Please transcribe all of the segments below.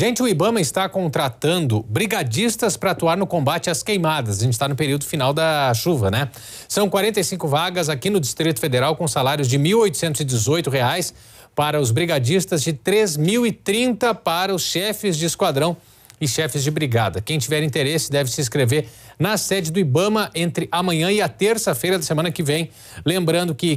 Gente, o Ibama está contratando brigadistas para atuar no combate às queimadas. A gente está no período final da chuva, né? São 45 vagas aqui no Distrito Federal com salários de R$ 1.818 para os brigadistas, de R$ 3.030 para os chefes de esquadrão e chefes de brigada. Quem tiver interesse deve se inscrever na sede do Ibama entre amanhã e a terça-feira da semana que vem. Lembrando que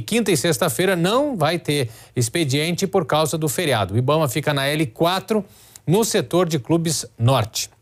quinta e sexta-feira não vai ter expediente por causa do feriado. O Ibama fica na L4 no setor de clubes norte.